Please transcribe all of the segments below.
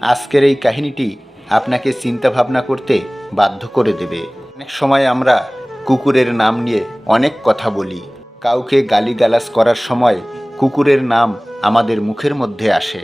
আজকের এই কাহিনীটি আপনাকে চিন্তা ভাবনা করতে বাধ্য করে দেবে। অনেক সময় আমরা কুকুরের নাম নিয়ে অনেক কথা বলি। কাউকে গালিগালাজ করার সময় কুকুরের নাম আমাদের মুখের মধ্যে আসে।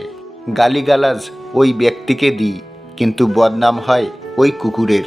গালিগালাজ ওই ব্যক্তিকে দিই, কিন্তু বদনাম হয় ওই কুকুরের।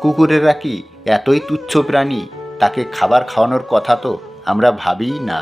কুকুরেরা কি এতই তুচ্ছ প্রাণী, তাকে খাবার খাওয়ানোর কথা তো আমরা ভাবিই না।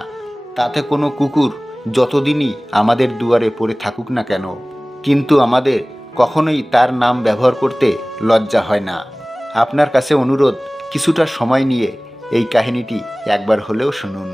তাতে কোনো কুকুর যতদিনই আমাদের দুয়ারে পড়ে থাকুক না কেন কিন্তু আমাদের কখনোই তার নাম ব্যবহার করতে লজ্জা হয় না। আপনার কাছে অনুরোধ, কিছুটা সময় নিয়ে এই কাহিনীটি একবার হলেও শুনুন।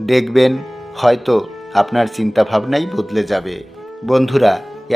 দেখবেন হয়তো আপনার চিন্তাভাবনাই বদলে যাবে। বন্ধুরা,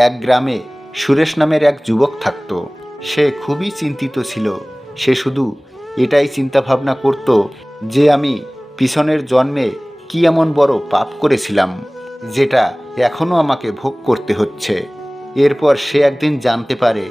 এক গ্রামে সুরেশ নামের এক যুবক থাকত। সে খুবই চিন্তিত ছিল। সে শুধু এটাই চিন্তাভাবনা করত যে আমি পিছনের জন্মে কি এমন বড় পাপ করেছিলাম, যেটা এখনও আমাকে ভোগ করতে হচ্ছে। এরপর সে একদিন জানতে পারে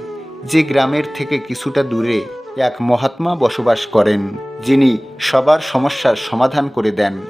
যে গ্রামের থেকে কিছুটা দূরে এক মহাত্মা বসবাস করেন, যিনি সবার সমস্যার সমাধান করে দেন।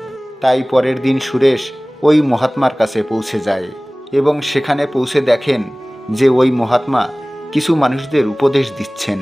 তাই পরের দিন সুরেশ ওই মহাত্মার কাছে পৌঁছে যায় এবং সেখানে পৌঁছে দেখেন যে ওই মহাত্মা কিছু মানুষদের উপদেশ দিচ্ছেন।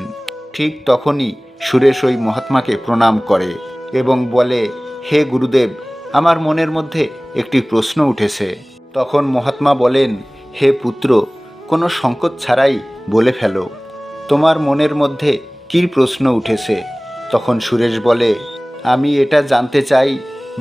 ঠিক তখনই সুরেশ ওই মহাত্মাকে প্রণাম করে এবং বলে, হে গুরুদেব, আমার মনের মধ্যে একটি প্রশ্ন উঠেছে। তখন মহাত্মা বলেন, হে পুত্র কোনো সংকোচ ছাড়াই বলে ফেলো, তোমার মনের মধ্যে কি প্রশ্ন উঠেছে? তখন সুরেশ বলে, আমি এটা জানতে চাই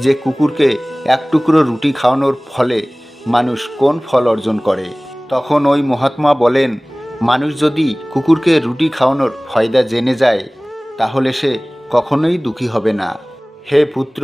যে কুকুরকে এক টুকরো রুটি খাওয়ানোর ফলে মানুষ কোন ফল অর্জন করে? তখন ওই মহাত্মা বলেন, মানুষ যদি কুকুরকে রুটি খাওয়ানোর ফয়দা জেনে যায়, তাহলে সে কখনোই দুঃখী হবে না। হে পুত্র,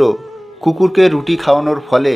কুকুরকে রুটি খাওয়ানোর ফলে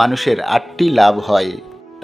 মানুষের আটটি লাভ হয়,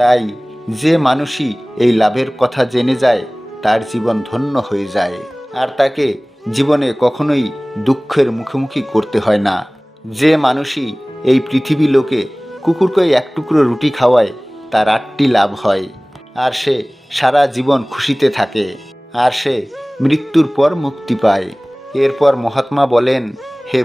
তাই যে মানুষই এই লাভের কথা জেনে যায়, তার জীবন ধন্য হয়ে যায়। আর তাকে জীবনে কখনোই দুঃখের মুখোমুখি করতে হয় না। যে মানুষই এই পৃথিবী লোকে কুকুরকে এক টুকরো রুটি খাওয়ায়, তার আটটি লাভ হয়। আর সে সারা জীবন খুশিতে থাকে। আর সে মৃত্যুর পর মুক্তি পায়। এরপর মহাত্মা বলেন, হে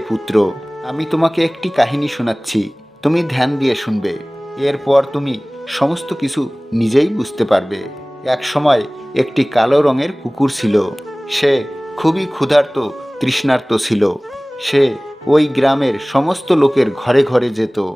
পুত্র, আমি তোমাকে একটি কাহিনী শোনাচ্ছি। তুমি ধ্যান দিয়ে শুনবে। এরপর তুমি সমস্ত কিছু নিজেই বুঝতে পারবে। এক সময় একটি কালো রঙের কুকুর ছিল। সে খুবই ক্ষুধার্ত, তৃষ্ণার্ত ছিল। সে ওই গ্রামের সমস্ত লোকের ঘরে ঘরে যেত।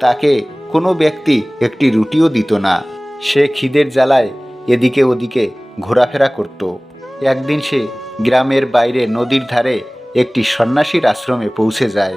তাকে কোনো ব্যক্তি একটি রুটিও দিত না। সে খিদের জ্বালায় এদিকে ওদিকে ঘোরাফেরা করত। একদিন সে গ্রামের বাইরে নদীর ধারে একটি সন্ন্যাসীর আশ্রমে পৌঁছে যায়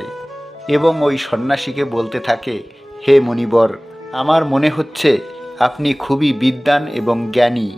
এবং ওই সন্ন্যাসীকে বলতে থাকে, হে মণিবর আমার মনে হচ্ছে আপনি খুবই বিদ্বান এবং জ্ঞানী।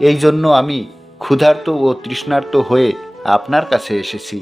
এই জন্য আমি ক্ষুধার্ত ও তৃষ্ণার্ত হয়ে আপনার কাছে এসেছি।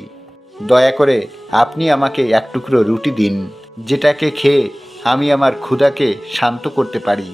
দয়া করে আপনি আমাকে এক টুকরো রুটি দিন, যেটাকে খেয়ে আমি আমার ক্ষুধাকে শান্ত করতে পারি।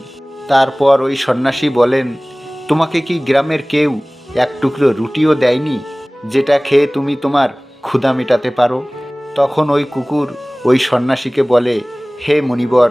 তারপর ওই সন্ন্যাসী বলেন, তোমাকে কি গ্রামের কেউ এক টুকরো রুটিও দেয়নি, যেটা খেয়ে তুমি তোমার ক্ষুধা মেটাতে পারো? তখন ওই কুকুর ওই সন্ন্যাসীকে বলে, হে মণিবর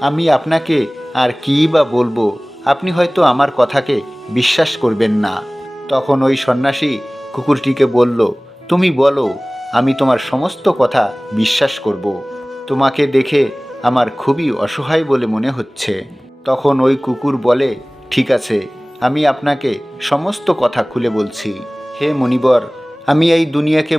আমি আপনাকে আর কী বা বলব? আপনি হয়তো আমার কথাকে বিশ্বাস করবেন না। তখন ওই সন্ন্যাসী কুকুরটিকে বলল, তুমি বলো, আমি তোমার সমস্ত কথা বিশ্বাস করব। তোমাকে দেখে আমার খুবই অসহায় বলে মনে হচ্ছে তখন ওই কুকুর বলে, ঠিক আছে, আমি আপনাকে সমস্ত কথা খুলে বলছি। হে মণিবর, আমি এই দুনিয়াকে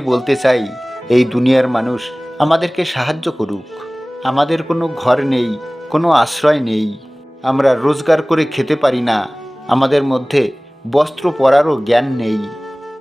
বলতে চাই। এই দুনিয়ার মানুষ আমাদেরকে সাহায্য করুক। আমাদের কোনো ঘর নেই কোনো আশ্রয় নেই। আমরা রোজগার করে খেতে পারি না। আমাদের মধ্যে বস্ত্র পরারও জ্ঞান নেই।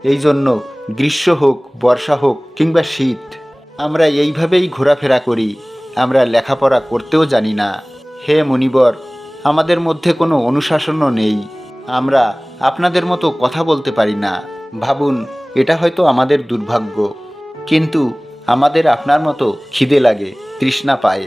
এই জন্য গ্রীষ্ম হোক, বর্ষা হোক কিংবা শীত, আমরা এইভাবেই ঘোরাফেরা করি। আমরা লেখাপড়া করতেও জানি না। হে মণিবর, আমাদের মধ্যে কোনো অনুশাসনও নেই। আমরা আপনাদের মতো কথা বলতে পারি না। ভাবুন, এটা হয়তো আমাদের দুর্ভাগ্য। কিন্তু আমাদের আপনার মতো খিদে লাগে, তৃষ্ণা পায়,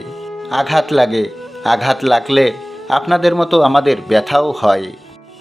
আঘাত লাগে আঘাত লাগলে আপনাদের মতো আমাদের ব্যথাও হয়।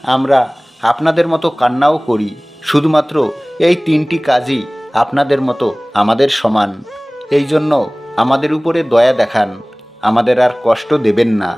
আমরা আপনাদের মতো কান্নাও করি। শুধুমাত্র এই তিনটি কাজই আপনাদের মতো আমাদের সমান। এই জন্য আমাদের উপরে দয়া দেখান। আমাদের আর কষ্ট দেবেন না।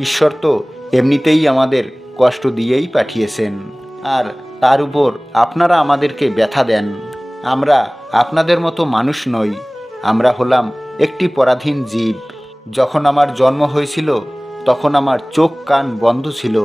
ঈশ্বর তো এমনিতেই আমাদের কষ্ট দিয়েই পাঠিয়েছেন। আর তার উপর আপনারা আমাদেরকে ব্যথা দেন। আমরা আপনাদের মতো মানুষ নই। আমরা হলাম একটি পরাধীন জীব। যখন আমার জন্ম হয়েছিল, তখন আমার চোখ কান বন্ধ ছিল।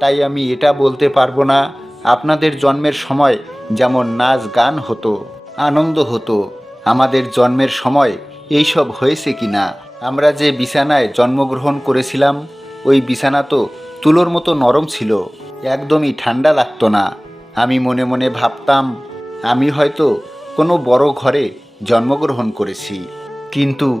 তাই আমি এটা বলতে পারব না, আপনাদের জন্মের সময় যেমন নাচ গান হতো, আনন্দ হতো, আমাদের জন্মের সময় এইসব হয়েছে কি না আমরা যে বিছানায় জন্মগ্রহণ করেছিলাম, ওই বিছানা তো তুলোর মতো নরম ছিল, একদমই ঠান্ডা লাগতো না। আমি মনে মনে ভাবতাম, আমি হয়তো কোনো বড় ঘরে জন্মগ্রহণ করেছি। কিন্তু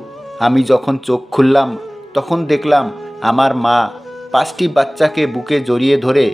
আমি যখন চোখ খুললাম, তখন দেখলাম আমার মা পাঁচটি বাচ্চাকে বুকে জড়িয়ে ধরে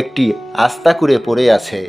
একটি আস্তা করে পড়ে আছে।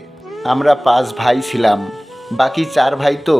আমরা পাঁচ ভাই ছিলাম, বাকি চার ভাই তো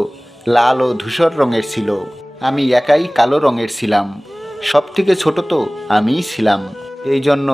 লাল ও ধূসর রঙের ছিল। আমি একাই কালো রঙের ছিলাম সব থেকে ছোট তো আমিই ছিলাম। এই জন্য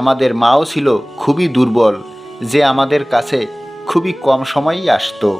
আমাদের মাও ছিল খুবই দুর্বল, যে আমাদের কাছে খুবই কম সময়ই আসতো,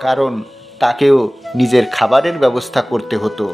কারণ তাকেও নিজের খাবারের ব্যবস্থা করতে হতো।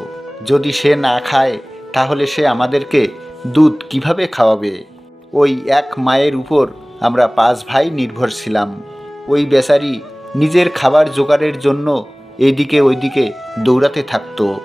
যদি সে না খায়, তাহলে সে আমাদেরকে দুধ কীভাবে খাওয়াবে? ওই এক মায়ের উপর আমরা পাঁচ ভাই নির্ভর ছিলাম। ওই বেচারি নিজের খাবার জোগাড়ের জন্য এইদিকে ওইদিকে দৌড়াতে থাকতো।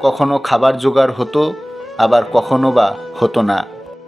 কখনো খাবার জোগাড় হতো, আবার কখনো বা হতো না।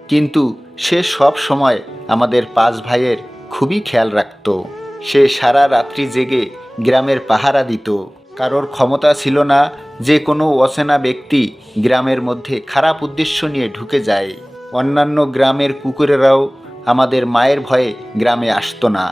কিন্তু সে সব সময় আমাদের পাঁচ ভাইয়ের খুবই খেয়াল রাখত। সে সারা রাত্রি জেগে গ্রামের পাহারা দিত। কারোর ক্ষমতা ছিল না, যে কোনো অচেনা ব্যক্তি গ্রামের মধ্যে খারাপ উদ্দেশ্য নিয়ে ঢুকে যায়। অন্যান্য গ্রামের কুকুরেরাও আমাদের মায়ের ভয়ে গ্রামে আসতো না।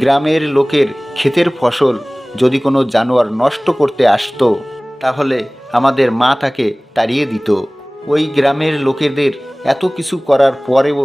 গ্রামের লোকের ক্ষেতের ফসল যদি কোনো জানোয়ার নষ্ট করতে আসতো, তাহলে আমাদের মা তাকে তাড়িয়ে দিত। ওই গ্রামের লোকেদের এত কিছু করার পরেও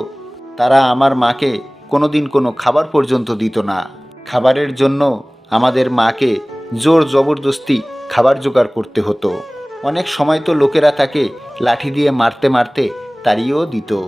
তারা আমার মাকে কোনোদিন কোনো খাবার পর্যন্ত দিত না। খাবারের জন্য আমাদের মাকে জোর জবরদস্তি খাবার জোগাড় করতে হতো। অনেক সময় তো লোকেরা তাকে লাঠি দিয়ে মারতে মারতে তাড়িয়েও দিত।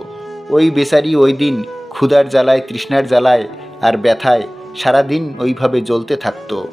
ওই বেচারি ওই দিন ক্ষুধার জ্বালায়, তৃষ্ণার জ্বালায় আর ব্যথায় সারাদিন ওইভাবে জ্বলতে থাকতো।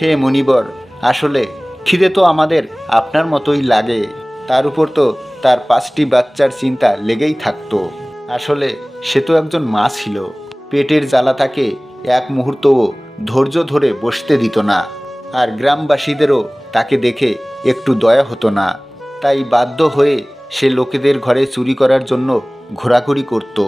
হে মনিবর আসলে খিদে তো আমাদের আপনার মতোই লাগে। তার উপর তো তার পাঁচটি বাচ্চার চিন্তা লেগেই থাকতো। আসলে সে তো একজন মা ছিল। পেটের জ্বালা তাকে এক মুহূর্তও ধৈর্য ধরে বসতে দিত না। আর গ্রামবাসীদেরও তাকে দেখে একটু দয়া হতো না। তাই বাধ্য হয়ে সে লোকেদের ঘরে চুরি করার জন্য ঘোরাঘুরি করত।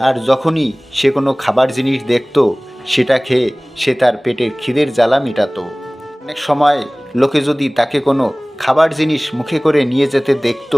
আর যখনই সে কোনো খাবার জিনিস দেখত, সেটা খেয়ে সে তার পেটের খিদের জ্বালা মেটাতো। অনেক সময় লোকে যদি তাকে কোনো খাবার জিনিস মুখে করে নিয়ে যেতে দেখত,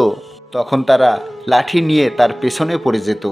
তখন তারা লাঠি নিয়ে তার পেছনে পড়ে যেত।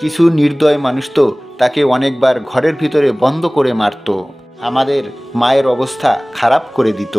কিছু নির্দয় মানুষ তো তাকে অনেকবার ঘরের ভিতরে বন্ধ করে মারত। আমাদের মায়ের অবস্থা খারাপ করে দিত।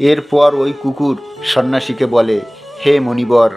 এরপর ওই কুকুর সন্ন্যাসীকে বলে, হে মণিবর,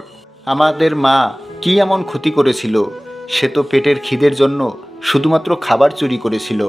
আমাদের মা কি এমন ক্ষতি করেছিল? সে তো পেটের খিদের জন্য শুধুমাত্র খাবার চুরি করেছিল।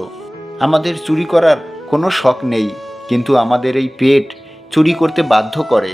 আমাদের চুরি করার কোনো শখ নেই, কিন্তু আমাদের এই পেট চুরি করতে বাধ্য করে।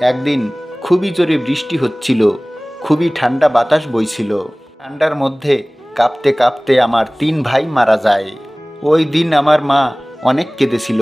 একদিন খুবই জোরে বৃষ্টি হচ্ছিল, খুবই ঠান্ডা বাতাস বইছিল। ঠান্ডার মধ্যে কাঁপতে কাঁপতে আমার তিন ভাই মারা যায়। ওই দিন আমার মা অনেক কেঁদেছিল,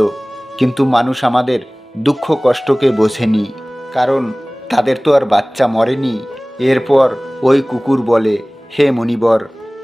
কিন্তু মানুষ আমাদের দুঃখ কষ্টকে বোঝেনি, কারণ তাদের তো আর বাচ্চা মরেনি। এরপর ওই কুকুর বলে, হে মণিবর,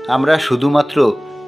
আমরা শুধুমাত্র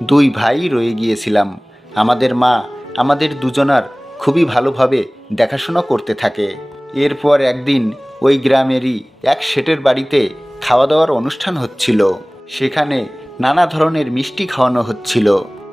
দুই ভাই রয়ে গিয়েছিলাম। আমাদের মা আমাদের দুজনার খুবই ভালোভাবে দেখাশোনা করতে থাকে। এরপর একদিন ওই গ্রামেরই এক শেটের বাড়িতে খাওয়া দাওয়ার অনুষ্ঠান হচ্ছিল। সেখানে নানা ধরনের মিষ্টি খাওয়ানো হচ্ছিল।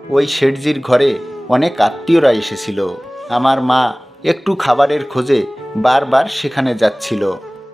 ওই শেঠজির ঘরে অনেক আত্মীয়রা এসেছিল। আমার মা একটু খাবারের খোঁজে বারবার সেখানে যাচ্ছিল।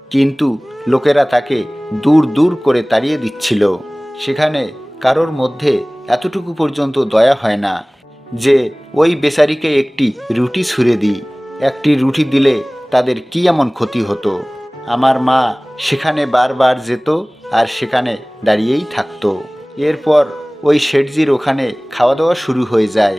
কিন্তু লোকেরা তাকে দূর দূর করে তাড়িয়ে দিচ্ছিল। সেখানে কারোর মধ্যে এতটুকু পর্যন্ত দয়া হয় না যে ওই বেচারিকে একটি রুটি ছুঁড়ে দিই। একটি রুটি দিলে তাদের কি এমন ক্ষতি হতো? আমার মা সেখানে বারবার যেত আর সেখানে দাঁড়িয়েই থাকতো। এরপর ওই শেঠজির ওখানে খাওয়া দাওয়া শুরু হয়ে যায়।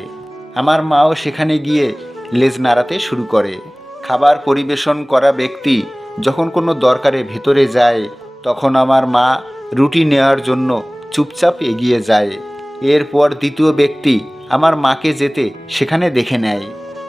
আমার মাও সেখানে গিয়ে লেজ নাড়াতে শুরু করে। খাবার পরিবেশন করা ব্যক্তি যখন কোনো দরকারে ভেতরে যায়, তখন আমার মা রুটি নেওয়ার জন্য চুপচাপ এগিয়ে যায়। এরপর দ্বিতীয় ব্যক্তি আমার মাকে যেতে সেখানে দেখে নেয়।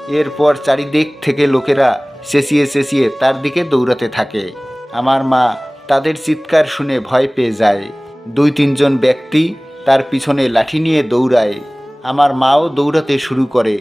এরপর চারিদিক থেকে লোকেরা চেঁচিয়ে চেঁচিয়ে তার দিকে দৌড়াতে থাকে। আমার মা তাদের চিৎকার শুনে ভয় পেয়ে যায়। দুই তিনজন ব্যক্তি তার পিছনে লাঠি নিয়ে দৌড়ায়। আমার মাও দৌড়াতে শুরু করে,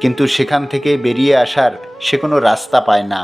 কিন্তু সেখান থেকে বেরিয়ে আসার সে কোনো রাস্তা পায় না।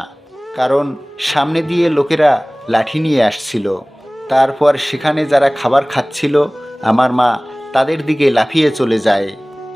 কারণ সামনে দিয়ে লোকেরা লাঠি নিয়ে আসছিল। তারপর সেখানে যারা খাবার খাচ্ছিল, আমার মা তাদের দিকে লাফিয়ে চলে যায়।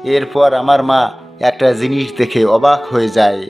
এরপর আমার মা একটা জিনিস দেখে অবাক হয়ে যায়।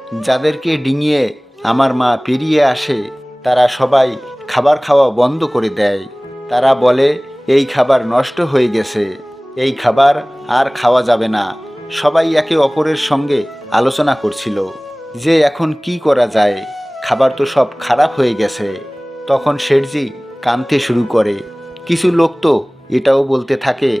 যাদেরকে ডিঙিয়ে আমার মা পেরিয়ে আসে, তারা সবাই খাবার খাওয়া বন্ধ করে দেয়। তারা বলে এই খাবার নষ্ট হয়ে গেছে। এই খাবার আর খাওয়া যাবে না। সবাই একে অপরের সঙ্গে আলোচনা করছিল। যে এখন কি করা যায়? খাবার তো সব খারাপ হয়ে গেছে। তখন শেঠজি কাঁদতে শুরু করে। কিছু লোক তো এটাও বলতে থাকে,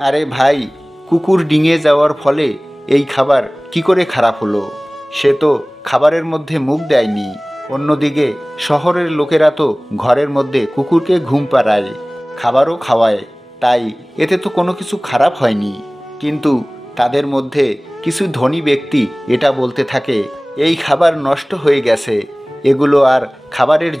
আরে ভাই, কুকুর ডিঙে যাওয়ার ফলে এই খাবার কি করে খারাপ হলো? সে তো খাবারের মধ্যে মুখ দেয়নি। অন্যদিকে শহরের লোকেরা তো ঘরের মধ্যে কুকুরকে ঘুম পাড়ায়। খাবারও খাওয়ায়, তাই এতে তো কোনো কিছু খারাপ হয়নি। কিন্তু তাদের মধ্যে কিছু ধনী ব্যক্তি এটা বলতে থাকে, এই খাবার নষ্ট হয়ে গেছে, এগুলো আর খাবারের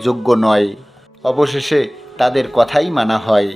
যোগ্য নয়। অবশেষে তাদের কথাই মানা হয়।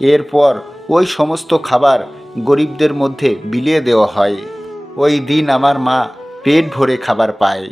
এরপর ওই সমস্ত খাবার গরিবদের মধ্যে বিলিয়ে দেওয়া হয়। ওই দিন আমার মা পেট ভরে খাবার পায়।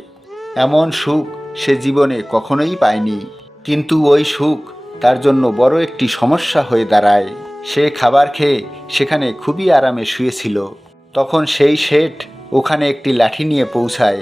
এমন সুখ সে জীবনে কখনোই পায়নি। কিন্তু ওই সুখ তার জন্য বড় একটি সমস্যা হয়ে দাঁড়ায়। সে খাবার খেয়ে সেখানে খুবই আরামে শুয়েছিল। তখন সেই শেঠ ওখানে একটি লাঠি নিয়ে পৌঁছায়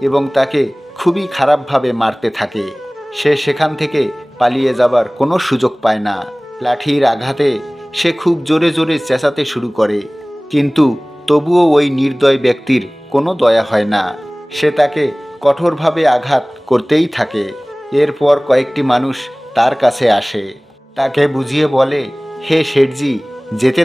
এবং তাকে খুবই খারাপভাবে মারতে থাকে। সে সেখান থেকে পালিয়ে যাবার কোনো সুযোগ পায় না। লাঠির আঘাতে সে খুব জোরে জোরে চেঁচাতে শুরু করে। কিন্তু তবুও ওই নির্দয় ব্যক্তির কোনো দয়া হয় না। সে তাকে কঠোরভাবে আঘাত করতেই থাকে। এরপর কয়েকটি মানুষ তার কাছে আসে। তাকে বুঝিয়ে বলে, হে শেঠজি, যেতে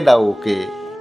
দাও ওকে।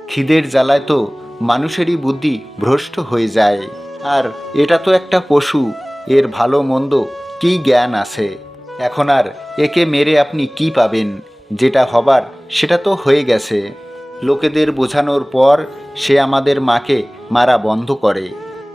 খিদের জ্বালায় তো মানুষেরই বুদ্ধি ভ্রষ্ট হয়ে যায়। আর এটা তো একটা পশু, এর ভালো মন্দ কী জ্ঞান আছে? এখন আর একে মেরে আপনি কি পাবেন? যেটা হবার সেটা তো হয়ে গেছে। লোকেদের বোঝানোর পর সে আমাদের মাকে মারা বন্ধ করে।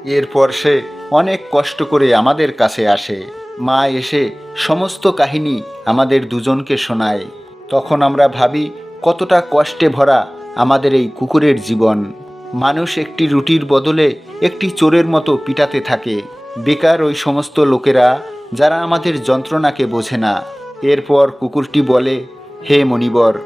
এরপর সে অনেক কষ্ট করে আমাদের কাছে আসে। মা এসে সমস্ত কাহিনী আমাদের দুজনকে শোনায়। তখন আমরা ভাবি, কতটা কষ্টে ভরা আমাদের এই কুকুরের জীবন। মানুষ একটি রুটির বদলে একটি চোরের মতো পিটাতে থাকে। বেকার ওই সমস্ত লোকেরা, যারা আমাদের যন্ত্রণাকে বোঝে না। এরপর কুকুরটি বলে, হে মণিবর,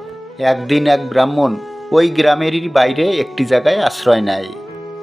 একদিন এক ব্রাহ্মণ ওই গ্রামেরই বাইরে একটি জায়গায় আশ্রয় নেয়।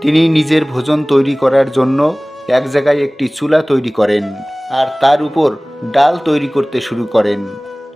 তিনি নিজের ভোজন তৈরি করার জন্য এক জায়গায় একটি চুলা তৈরি করেন। আর তার উপর ডাল তৈরি করতে শুরু করেন।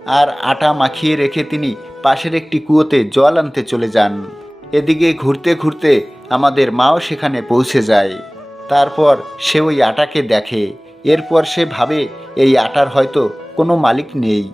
আর আটা মাখিয়ে রেখে তিনি পাশের একটি কুয়োতে জল আনতে চলে যান। এদিকে ঘুরতে ঘুরতে আমাদের মাও সেখানে পৌঁছে যায়। তারপর সে ওই আটাকে দেখে। এরপর সে ভাবে, এই আটার হয়তো কোনো মালিক নেই।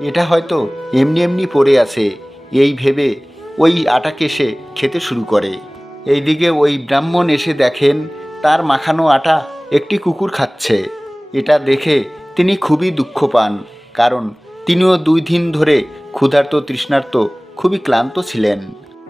এটা হয়তো এমনি এমনি পড়ে আছে। এই ভেবে ওই আটাকে সে খেতে শুরু করে। এইদিকে ওই ব্রাহ্মণ এসে দেখেন, তার মাখানো আটা একটি কুকুর খাচ্ছে। এটা দেখে তিনি খুবই দুঃখ পান, কারণ তিনিও দুই দিন ধরে ক্ষুধার্ত তৃষ্ণার্ত খুবই ক্লান্ত ছিলেন।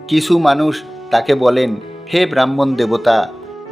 কিছু মানুষ তাকে বলেন, হে ব্রাহ্মণ দেবতা,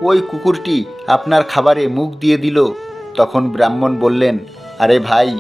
ওই কুকুরটি আপনার খাবারে মুখ দিয়ে দিল। তখন ব্রাহ্মণ বললেন, আরে ভাই,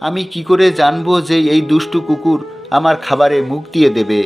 আমি কি করে জানব যে এই দুষ্টু কুকুর আমার খাবারে মুখ দিয়ে দেবে?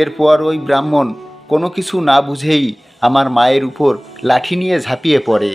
এরপর ওই ব্রাহ্মণ কোনো কিছু না বুঝেই আমার মায়ের উপর লাঠি নিয়ে ঝাঁপিয়ে পড়ে।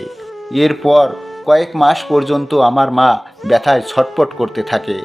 এরপর কয়েক মাস পর্যন্ত আমার মা ব্যথায় ছটপট করতে থাকে।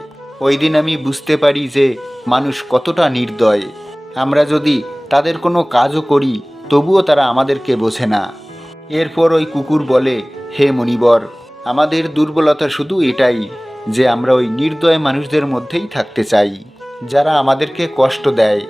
ওই দিন আমি বুঝতে পারি যে মানুষ কতটা নির্দয়। আমরা যদি তাদের কোনো কাজও করি, তবুও তারা আমাদেরকে বোঝে না। এরপর ওই কুকুর বলে, হে মণিবর, আমাদের দুর্বলতা শুধু এটাই যে আমরা ওই নির্দয় মানুষদের মধ্যেই থাকতে চাই। যারা আমাদেরকে কষ্ট দেয়,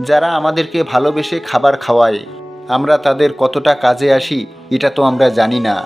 যারা আমাদেরকে ভালোবেসে খাবার খাওয়ায়, আমরা তাদের কতটা কাজে আসি, এটা তো আমরা জানি না।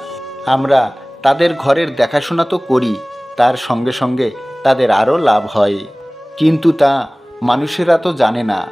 আমরা তাদের ঘরের দেখাশোনা তো করি, তার সঙ্গে সঙ্গে তাদের আরও লাভ হয়। কিন্তু তা মানুষেরা তো জানে না।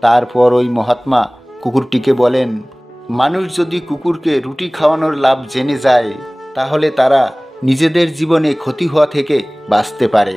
তারপর ওই মহাত্মা কুকুরটিকে বলেন, মানুষ যদি কুকুরকে রুটি খাওয়ানোর লাভ জেনে যায়, তাহলে তারা নিজেদের জীবনে ক্ষতি হওয়া থেকে বাঁচতে পারে।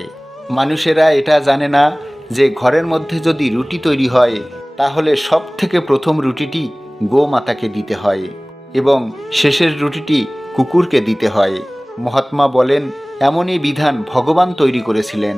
মানুষেরা এটা জানে না যে ঘরের মধ্যে যদি রুটি তৈরি হয়, তাহলে সব থেকে প্রথম রুটিটি গোমাতাকে দিতে হয় এবং শেষের রুটিটি কুকুরকে দিতে হয়। মহাত্মা বলেন, এমনই বিধান ভগবান তৈরি করেছিলেন।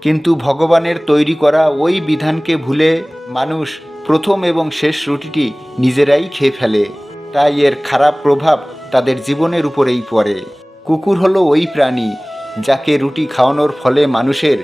কিন্তু ভগবানের তৈরি করা ওই বিধানকে ভুলে মানুষ প্রথম এবং শেষ রুটিটি নিজেরাই খেয়ে ফেলে। তাই এর খারাপ প্রভাব তাদের জীবনের উপরেই পড়ে। কুকুর হলো ওই প্রাণী যাকে রুটি খাওয়ানোর ফলে মানুষের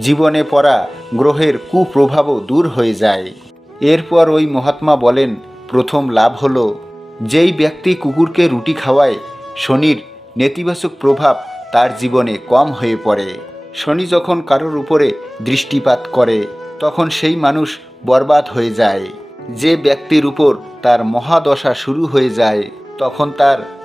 জীবনে পড়া গ্রহের কুপ্রভাবও দূর হয়ে যায়। এরপর ওই মহাত্মা বলেন, প্রথম লাভ হলো যেই ব্যক্তি কুকুরকে রুটি খাওয়ায়, শনির নেতিবাচক প্রভাব তার জীবনে কম হয়ে পড়ে। শনি যখন কারোর উপরে দৃষ্টিপাত করে, তখন সেই মানুষ বরবাদ হয়ে যায়। যে ব্যক্তির উপর তার মহাদশা শুরু হয়ে যায়, তখন তার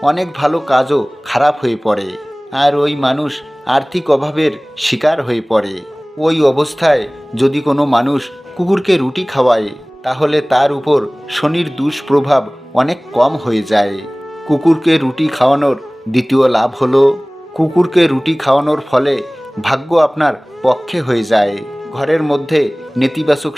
অনেক ভালো কাজও খারাপ হয়ে পড়ে আর ওই মানুষ আর্থিক অভাবের শিকার হয়ে পড়ে। ওই অবস্থায় যদি কোনো মানুষ কুকুরকে রুটি খাওয়ায়, তাহলে তার উপর শনির দুষ্প্রভাব অনেক কম হয়ে যায়। কুকুরকে রুটি খাওয়ানোর দ্বিতীয় লাভ হলো, কুকুরকে রুটি খাওয়ানোর ফলে ভাগ্য আপনার পক্ষে হয়ে যায়। ঘরের মধ্যে নেতিবাচক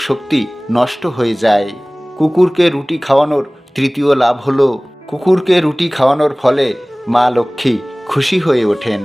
শক্তি নষ্ট হয়ে যায়। কুকুরকে রুটি খাওয়ানোর তৃতীয় লাভ হলো, কুকুরকে রুটি খাওয়ানোর ফলে মা লক্ষ্মী খুশি হয়ে ওঠেন।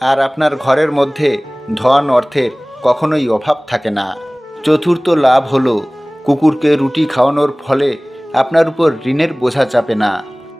আর আপনার ঘরের মধ্যে ধন অর্থের কখনোই অভাব থাকে না। চতুর্থ লাভ হলো, কুকুরকে রুটি খাওয়ানোর ফলে আপনার উপর ঋণের বোঝা চাপে না।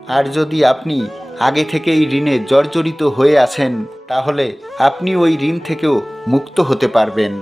আর যদি আপনি আগে থেকেই ঋণে জর্জরিত হয়ে আছেন, তাহলে আপনি ওই ঋণ থেকেও মুক্ত হতে পারবেন।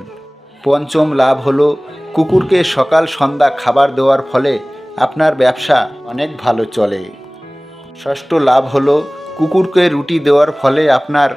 পঞ্চম লাভ হলো, কুকুরকে সকাল সন্ধ্যা খাবার দেওয়ার ফলে আপনার ব্যবসা অনেক ভালো চলে। ষষ্ঠ লাভ হলো, কুকুরকে রুটি দেওয়ার ফলে আপনার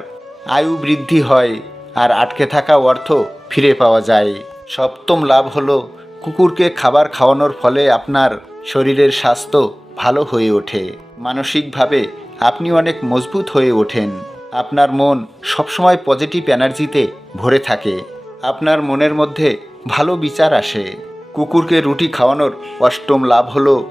আয়ু বৃদ্ধি হয় আর আটকে থাকা অর্থ ফিরে পাওয়া যায়। সপ্তম লাভ হলো, কুকুরকে খাবার খাওয়ানোর ফলে আপনার শরীরের স্বাস্থ্য ভালো হয়ে ওঠে। মানসিকভাবে আপনি অনেক মজবুত হয়ে ওঠেন। আপনার মন সবসময় পজিটিভ এনার্জিতে ভরে থাকে। আপনার মনের মধ্যে ভালো বিচার আসে। কুকুরকে রুটি খাওয়ানোর অষ্টম লাভ হলো,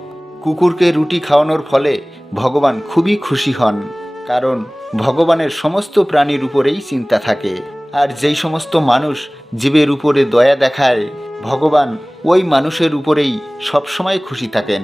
কুকুরকে রুটি খাওয়ানোর ফলে ভগবান খুবই খুশি হন। কারণ ভগবানের সমস্ত প্রাণীর উপরেই চিন্তা থাকে। আর যেই সমস্ত মানুষ জীবের উপরে দয়া দেখায়, ভগবান ওই মানুষের উপরেই সবসময় খুশি থাকেন।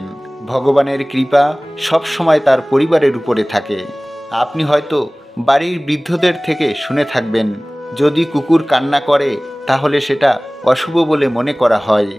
ভগবানের কৃপা সবসময় তার পরিবারের উপরে থাকে। আপনি হয়তো বাড়ির বৃদ্ধদের থেকে শুনে থাকবেন, যদি কুকুর কান্না করে, তাহলে সেটা অশুভ বলে মনে করা হয়।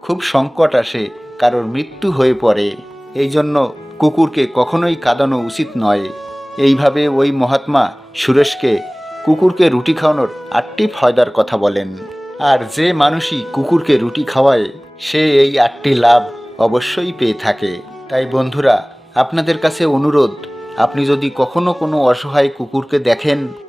খুব সংকট আসে কারোর মৃত্যু হয়ে পড়ে। এই জন্য কুকুরকে কখনোই কাঁদানো উচিত নয়। এইভাবে ওই মহাত্মা সুরেশকে কুকুরকে রুটি খাওয়ানোর আটটি ফয়দার কথা বলেন। আর যে মানুষই কুকুরকে রুটি খাওয়ায়, সে এই আটটি লাভ অবশ্যই পেয়ে থাকে। তাই বন্ধুরা, আপনাদের কাছে অনুরোধ, আপনি যদি কখনো কোনো অসহায় কুকুরকে দেখেন,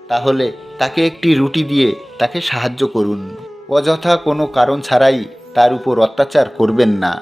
তাহলে তাকে একটি রুটি দিয়ে তাকে সাহায্য করুন। অযথা কোনো কারণ ছাড়াই তার উপর অত্যাচার করবেন না।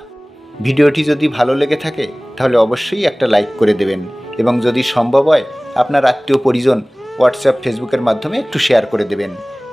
ভিডিওটি যদি ভালো লেগে থাকে, তাহলে অবশ্যই একটা লাইক করে দেবেন। এবং যদি সম্ভব হয়, আপনার আত্মীয় পরিজন হোয়াটসঅ্যাপ, ফেসবুকের মাধ্যমে একটু শেয়ার করে দেবেন,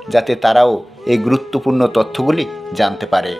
যাতে তারাও এই গুরুত্বপূর্ণ তথ্যগুলি জানতে পারে।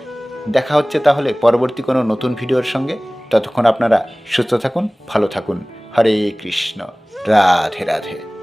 দেখা হচ্ছে তাহলে পরবর্তী কোনো নতুন ভিডিওর সঙ্গে। ততক্ষণ আপনারা সুস্থ থাকুন, ভালো থাকুন। হরে কৃষ্ণ। রাধে রাধে।